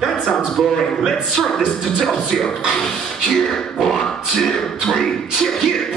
That sounds boring. Let's try this to Celsius. Here, one, two, three, check it.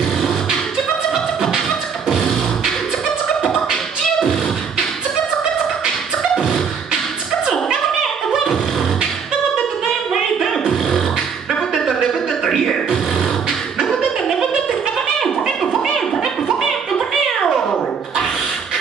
Yeah.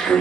So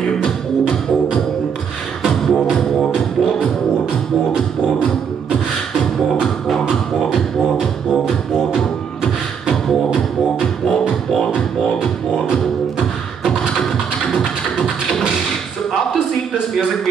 after seeing this music